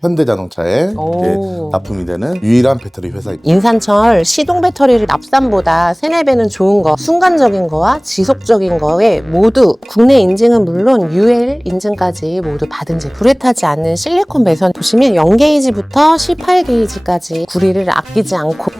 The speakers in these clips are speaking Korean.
현대자동차에 오. 이제 납품이 되는 유일한 배터리 회사입니다. 인산철 시동 배터리를 납산보다 세네 배는 좋은 거, 순간적인 거와 지속적인 거에 모두 국내 인증은 물론 UL 인증까지 모두 받은 제품. 불에 타지 않는 실리콘 배선 보시면 0게이지부터 18게이지까지 구리를 아끼지 않고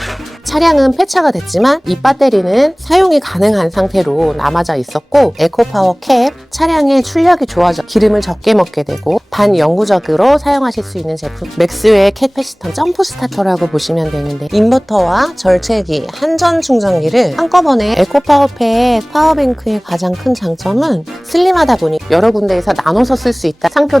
차량은 폐차가 됐지만 이 배터리는 사용이 가능한 상태로 남아져 있었고 에코파워 캡 차량의 출력이 좋아져 기름을 적게 먹게 되고 반영구적으로 사용하실 수 있는 제품. 맥스웰 캐패시턴 점프 스타터라고 보시면 되는데 인버터와 절체기 한전 충전기를 한꺼번에 에코파워팩 파워뱅크의 가장 큰 장점은 슬림하다 보니 여러 군데에서 나눠서 쓸 수 있다. 상표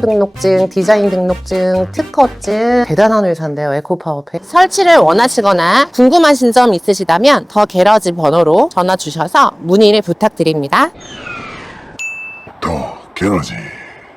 등록증 디자인 등록증 특허증. 대단한 회사인데요 에코파워팩 설치를 원하시거나 궁금하신 점 있으시다면 더 게러지 번호로 전화 주셔서 문의를 부탁드립니다. 더 게러지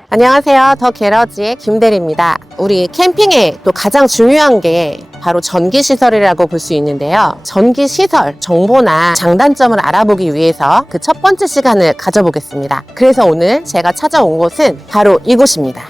안녕하세요. 더 게러지의 김대리입니다. 우리 캠핑에 또 가장 중요한 게 바로 전기 시설이라고 볼 수 있는데요. 전기 시설 정보나 장단점을 알아보기 위해서 그 첫 번째 시간을 가져보겠습니다. 그래서 오늘 제가 찾아온 곳은 바로 이곳입니다.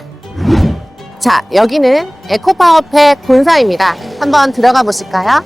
자, 여기는 에코파워팩 본사입니다. 한번 들어가 보실까요?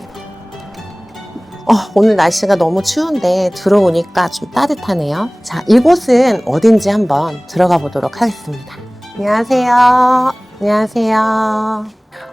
어, 오늘 날씨가 너무 추운데 들어오니까 좀 따뜻하네요. 자, 이곳은 어딘지 한번 들어가 보도록 하겠습니다. 안녕하세요. 안녕하세요.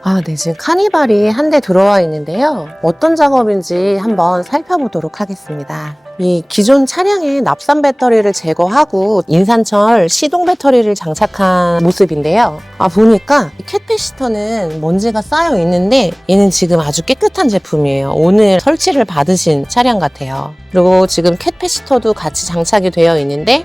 아, 네, 지금 카니발이 한 대 들어와 있는데요. 어떤 작업인지 한번 살펴보도록 하겠습니다. 이 기존 차량의 납산 배터리를 제거하고 인산철 시동 배터리를 장착한 모습인데요. 아, 보니까 이 캣패시터는 먼지가 쌓여 있는데 얘는 지금 아주 깨끗한 제품이에요. 오늘 설치를 받으신 차량 같아요. 그리고 지금 캣패시터도 같이 장착이 되어 있는데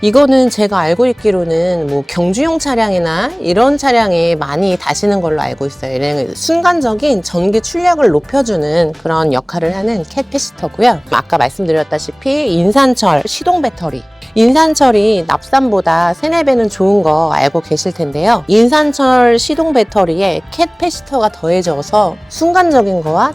이거는 제가 알고 있기로는 뭐 경주용 차량이나 이런 차량에 많이 다시는 걸로 알고 있어요. 얘는 순간적인 전기 출력을 높여주는 그런 역할을 하는 캣패시터고요. 아까 말씀드렸다 시피 인산철 시동 배터리 인산철이 납산보다 세네 배는 좋은 거 알고 계실 텐데요. 인산철 시동 배터리에 캣패시터가 더해져서 순간적인 거와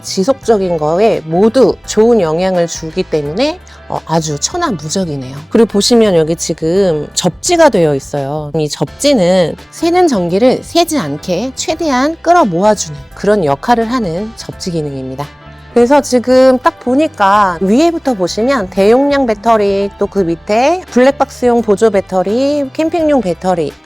지속적인 거에 모두 좋은 영향을 주기 때문에 어, 아주 천하무적이네요. 그리고 보시면 여기 지금 접지가 되어 있어요. 이 접지는 새는 전기를 새지 않게 최대한 끌어 모아주는 그런 역할을 하는 접지 기능입니다. 그래서 지금 딱 보니까 위에부터 보시면 대용량 배터리 또 그 밑에 블랙박스용 보조 배터리, 캠핑용 배터리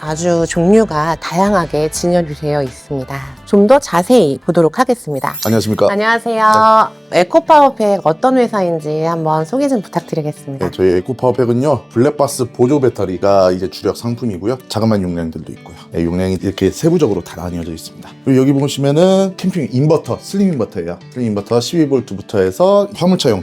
아주 종류가 다양하게 진열이 되어 있습니다. 좀 더 자세히 보도록 하겠습니다. 안녕하십니까? 안녕하세요. 에코파워팩 어떤 회사인지 한번 소개 좀 부탁드리겠습니다. 네, 저희 에코파워팩은요 블랙박스 보조 배터리가 이제 주력 상품이고요 자그마한 용량들도 있고요 네, 용량이 이렇게 세부적으로 다 나뉘어져 있습니다 그리고 여기 보시면은 캠핑 인버터 슬림 인버터예요 슬림 인버터 12V부터 해서 화물차용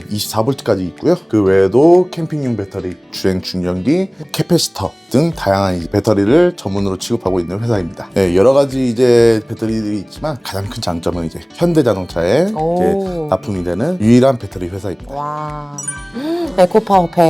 24V까지 있고요 그 외에도 캠핑용 배터리 주행 충전기 캐패시터 등 다양한 배터리를 전문으로 취급하고 있는 회사입니다 네, 여러 가지 이제 배터리들이 있지만 가장 큰 장점은 이제 현대자동차에 오. 이제 납품이 되는 유일한 배터리 회사입니다 와. 에코파워팩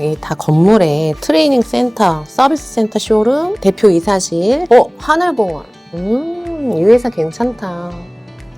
이 다 건물에 트레이닝 센터, 서비스 센터 쇼룸, 대표 이사실, 어 하늘공원. 음, 이 회사 괜찮다.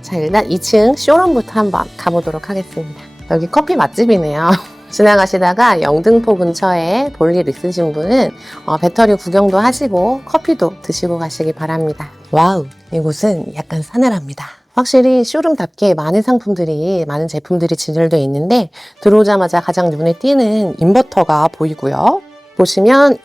자 일단 2층 쇼룸부터 한번 가보도록 하겠습니다. 여기 커피 맛집이네요. 지나가시다가 영등포 근처에 볼일 있으신 분은 어, 배터리 구경도 하시고 커피도 드시고 가시기 바랍니다. 와우, 이곳은 약간 싸늘합니다. 확실히 쇼룸답게 많은 상품들이, 많은 제품들이 진열되어 있는데 들어오자마자 가장 눈에 띄는 인버터가 보이고요. 보시면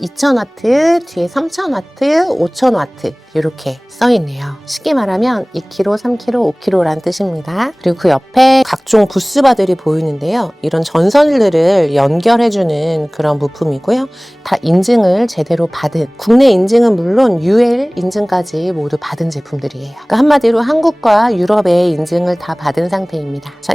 2000W, 뒤에 3000W, 5000W 이렇게 써 있네요. 쉽게 말하면 2kg, 3kg, 5kg란 뜻입니다. 그리고 그 옆에 각종 부스바들이 보이는데요. 이런 전선들을 연결해주는 그런 부품이고요. 다 인증을 제대로 받은 국내 인증은 물론 UL 인증까지 모두 받은 제품들이에요. 그러니까 한마디로 한국과 유럽의 인증을 다 받은 상태입니다. 자,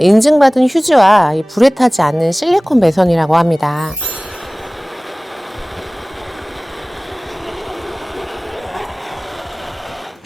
인증받은 휴지와 이 불에 타지 않는 실리콘 배선이라고 합니다.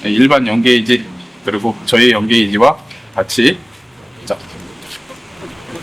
일반 연게이지 그리고 저희 연게이지와 같이 자,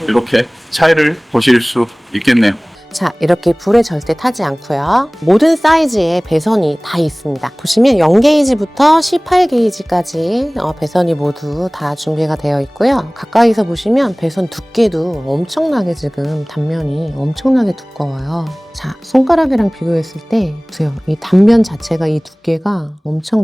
이렇게 차이를 보실 수 있겠네요. 자, 이렇게 불에 절대 타지 않고요. 모든 사이즈의 배선이 다 있습니다. 보시면 0게이지부터 18게이지까지 어, 배선이 모두 다 준비가 되어 있고요. 가까이서 보시면 배선 두께도 엄청나게 지금 단면이 엄청나게 두꺼워요. 자, 손가락이랑 비교했을 때 보세요. 이 단면 자체가 이 두께가 엄청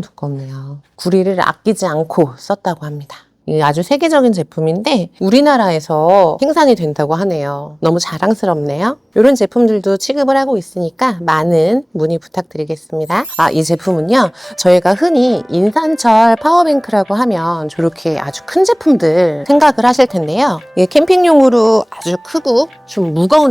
두껍네요. 구리를 아끼지 않고 썼다고 합니다. 이 아주 세계적인 제품인데 우리나라에서 생산이 된다고 하네요. 너무 자랑스럽네요. 이런 제품들도 취급을 하고 있으니까 많은 문의 부탁드리겠습니다. 아, 이 제품은요. 저희가 흔히 인산철 파워뱅크라고 하면 저렇게 아주 큰 제품들 생각을 하실 텐데요. 이게 캠핑용으로 아주 크고 좀 무거운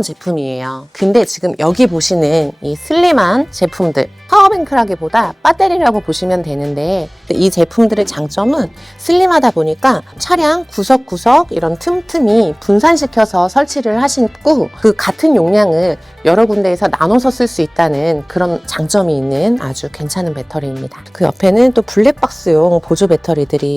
제품이에요. 근데 지금 여기 보시는 이 슬림한 제품들 파워뱅크라기보다 배터리라고 보시면 되는데 이 제품들의 장점은 슬림하다 보니까 차량 구석구석 이런 틈틈이 분산시켜서 설치를 하시고 그 같은 용량을 여러 군데에서 나눠서 쓸 수 있다는 그런 장점이 있는 아주 괜찮은 배터리입니다. 그 옆에는 또 블랙박스용 보조 배터리들이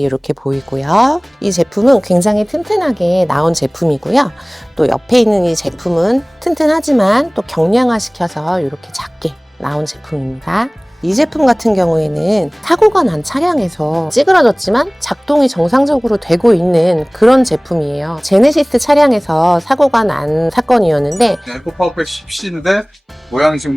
이렇게 보이고요. 이 제품은 굉장히 튼튼하게 나온 제품이고요. 또 옆에 있는 이 제품은 튼튼하지만 또 경량화 시켜서 이렇게 작게 나온 제품입니다. 이 제품 같은 경우에는 사고가 난 차량에서 찌그러졌지만 작동이 정상적으로 되고 있는 그런 제품이에요. 제네시스 차량에서 사고가 난 사건이었는데 에코 파워팩 10C인데 모양이 지금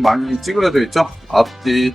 많이 찌그러져 있죠? 앞뒤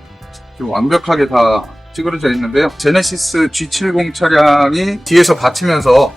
좀 완벽하게 다 찌그러져 있는데요. 제네시스 G70 차량이 뒤에서 받치면서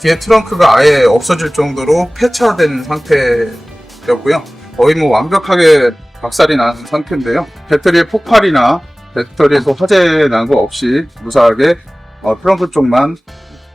뒤에 트렁크가 아예 없어질 정도로 폐차된 상태였고요. 거의 뭐 완벽하게 박살이 난 상태인데요. 배터리의 폭발이나 배터리에서 화재 난 거 없이 무사하게 어, 트렁크 쪽만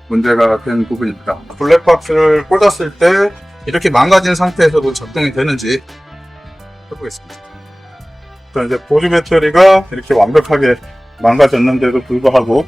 문제가 된 부분입니다. 블랙박스를 꽂았을 때 이렇게 망가진 상태에서도 작동이 되는지 해보겠습니다. 자, 이제 보조 배터리가 이렇게 완벽하게 망가졌는데도 불구하고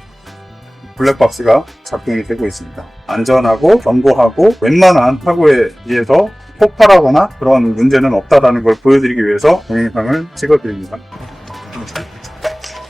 블랙박스가 작동이 되고 있습니다. 안전하고 견고하고 웬만한 사고에 비해서 폭발하거나 그런 문제는 없다라는 걸 보여드리기 위해서 동영상을 찍어드립니다.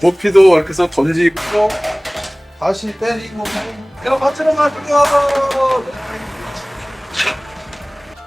높이도 이렇게 해서 던지고 다시 때리고 내가 받치러 가죠.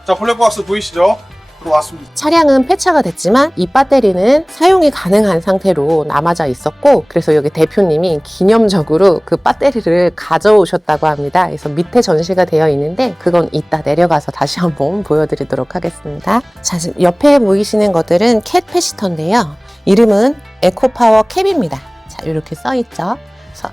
자 블랙박스 보이시죠? 들어왔습니다. 차량은 폐차가 됐지만 이 배터리는 사용이 가능한 상태로 남아져 있었고 그래서 여기 대표님이 기념적으로 그 배터리를 가져오셨다고 합니다. 그래서 밑에 전시가 되어 있는데 그건 이따 내려가서 다시 한번 보여드리도록 하겠습니다. 자, 지금 옆에 보이시는 것들은 캣패시터인데요. 이름은 에코파워 캡입니다. 자, 이렇게 써 있죠. 그래서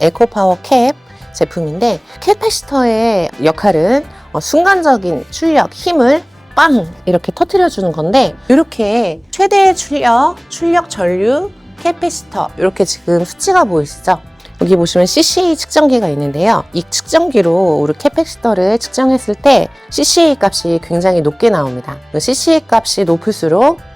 에코파워 캡 제품인데 캣패시터의 역할은 어, 순간적인 출력, 힘을 빵 이렇게 터트려 주는 건데 이렇게 최대 출력, 출력 전류, 캐패시터 이렇게 지금 수치가 보이시죠? 여기 보시면 CCA 측정기가 있는데요. 이 측정기로 우리 캐패시터를 측정했을 때 CCA 값이 굉장히 높게 나옵니다. 그 CCA 값이 높을수록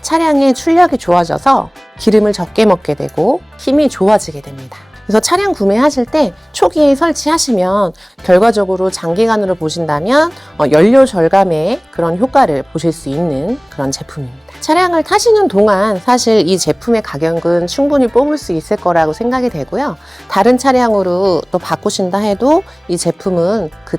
차량의 출력이 좋아져서 기름을 적게 먹게 되고 힘이 좋아지게 됩니다. 그래서 차량 구매하실 때 초기에 설치하시면 결과적으로 장기간으로 보신다면 어, 연료 절감의 그런 효과를 보실 수 있는 그런 제품입니다. 차량을 타시는 동안 사실 이 제품의 가격은 충분히 뽑을 수 있을 거라고 생각이 되고요. 다른 차량으로 또 바꾸신다 해도 이 제품은 그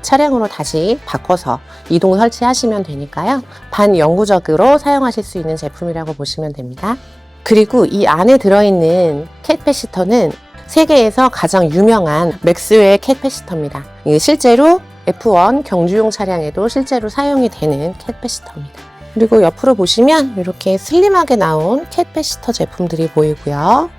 차량으로 다시 바꿔서 이동 설치하시면 되니까요. 반영구적으로 사용하실 수 있는 제품이라고 보시면 됩니다. 그리고 이 안에 들어있는 캣패시터는 세계에서 가장 유명한 맥스웰 캣패시터입니다. 이게 실제로 F1 경주용 차량에도 실제로 사용이 되는 캣패시터입니다. 그리고 옆으로 보시면 이렇게 슬림하게 나온 캣패시터 제품들이 보이고요.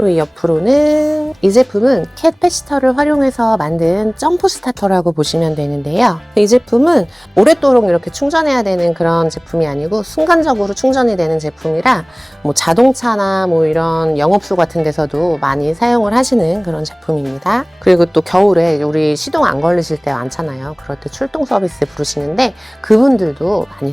또 이 옆으로는 이 제품은 캣패시터를 활용해서 만든 점프 스타터라고 보시면 되는데요. 이 제품은 오랫도록 이렇게 충전해야 되는 그런 제품이 아니고 순간적으로 충전이 되는 제품이라 뭐 자동차나 뭐 이런 영업소 같은 데서도 많이 사용을 하시는 그런 제품입니다. 그리고 또 겨울에 우리 시동 안 걸리실 때 많잖아요. 그럴 때 출동 서비스 부르시는데 그분들도 많이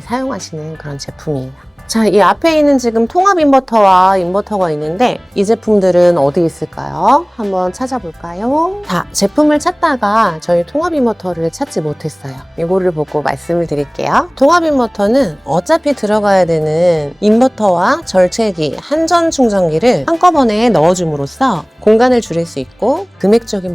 사용하시는 그런 제품이에요. 자, 이 앞에 있는 지금 통합 인버터와 인버터가 있는데 이 제품들은 어디 있을까요? 한번 찾아볼까요? 자, 제품을 찾다가 저희 통합 인버터를 찾지 못했어요. 이거를 보고 말씀을 드릴게요. 통합 인버터는 어차피 들어가야 되는 인버터와 절체기, 한전 충전기를 한꺼번에 넣어줌으로써 공간을 줄일 수 있고 금액적인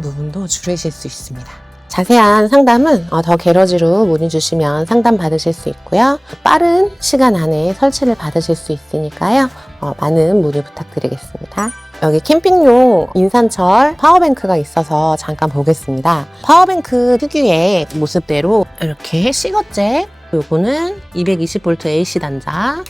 부분도 줄이실 수 있습니다. 자세한 상담은 어, 더 게러지로 문의 주시면 상담 받으실 수 있고요. 빠른 시간 안에 설치를 받으실 수 있으니까요. 어, 많은 문의 부탁드리겠습니다. 여기 캠핑용 인산철 파워뱅크가 있어서 잠깐 보겠습니다. 파워뱅크 특유의 모습대로 이렇게 시거잭 요거는 220V AC 단자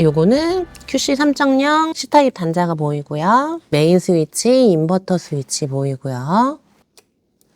요거는 QC 3.0 C타입 단자가 보이고요. 메인 스위치, 인버터 스위치 보이고요.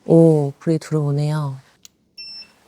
오, 불이 들어오네요.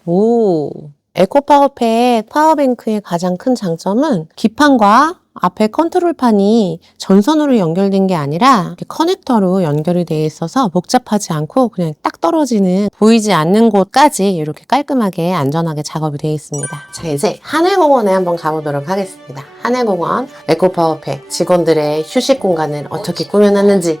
오, 에코파워팩 파워뱅크의 가장 큰 장점은 기판과 앞에 컨트롤판이 전선으로 연결된 게 아니라 커넥터로 연결이 되어 있어서 복잡하지 않고 그냥 딱 떨어지는 보이지 않는 곳까지 이렇게 깔끔하게 안전하게 작업이 되어 있습니다. 자 이제 한해공원에 한번 가보도록 하겠습니다. 한해공원 에코파워팩 직원들의 휴식 공간을 어떻게 꾸며놨는지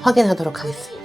확인하도록 하겠습니다.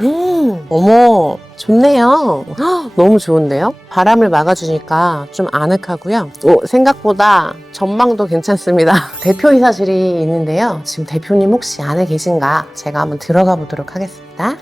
음, 어머, 좋네요. 헉, 너무 좋은데요? 바람을 막아주니까 좀 아늑하고요. 오, 생각보다 전망도 괜찮습니다. 대표이사실이 있는데요. 지금 대표님 혹시 안에 계신가? 제가 한번 들어가 보도록 하겠습니다.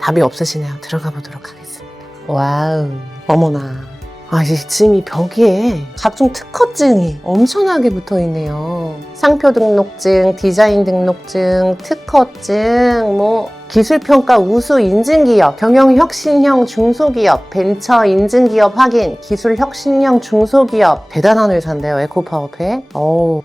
답이 없으시네요. 들어가 보도록 하겠습니다. 와우, 어머나. 아, 이 지금 이 벽에 각종 특허증이 엄청나게 붙어 있네요. 상표 등록증, 디자인 등록증, 특허증, 뭐 기술평가 우수 인증기업, 경영혁신형 중소기업, 벤처 인증기업 확인, 기술혁신형 중소기업. 대단한 회사인데요, 에코파워팩. 어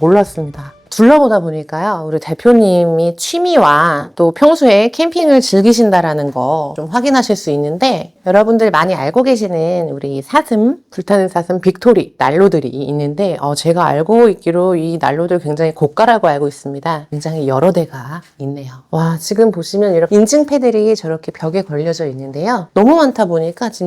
몰랐습니다. 둘러보다 보니까요, 우리 대표님이 취미와 또 평소에 캠핑을 즐기신다라는 거 좀 확인하실 수 있는데, 여러분들 많이 알고 계시는 우리 사슴, 불타는 사슴 빅토리 난로들이 있는데, 어, 제가 알고 있기로 이 난로들 굉장히 고가라고 알고 있습니다. 굉장히 여러 대가 있네요. 와, 지금 보시면 이렇게 인증 패들이 저렇게 벽에 걸려져 있는데요. 너무 많다 보니까 지금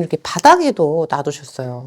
이렇게 바닥에도 놔두셨어요.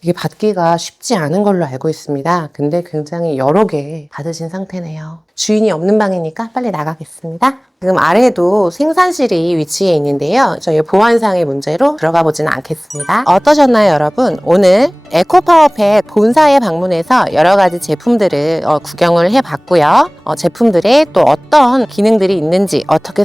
이게 받기가 쉽지 않은 걸로 알고 있습니다. 근데 굉장히 여러 개 받으신 상태네요. 주인이 없는 방이니까 빨리 나가겠습니다. 지금 아래에도 생산실이 위치해 있는데요. 저희 보안상의 문제로 들어가 보지는 않겠습니다. 어떠셨나요, 여러분? 오늘 에코파워팩 본사에 방문해서 여러 가지 제품들을 어, 구경을 해봤고요. 어, 제품들에 또 어떤 기능들이 있는지 어떻게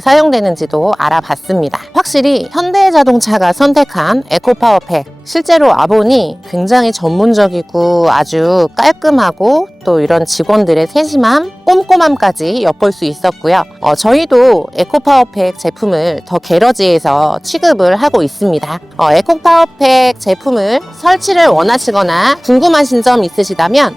사용되는지도 알아봤습니다. 확실히 현대자동차가 선택한 에코파워팩 실제로 와보니 굉장히 전문적이고 아주 깔끔하고 또 이런 직원들의 세심함, 꼼꼼함까지 엿볼 수 있었고요. 어, 저희도 에코파워팩 제품을 더 게러지에서 취급을 하고 있습니다. 어, 에코파워팩 제품을 설치를 원하시거나 궁금하신 점 있으시다면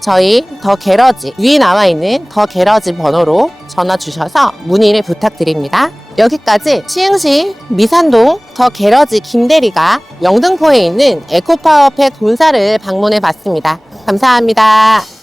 저희 더 게러지 위에 나와 있는 더 게러지 번호로 전화 주셔서 문의를 부탁드립니다. 여기까지 시흥시 미산동 더 게러지 김대리가 영등포에 있는 에코파워팩 본사를 방문해 봤습니다. 감사합니다.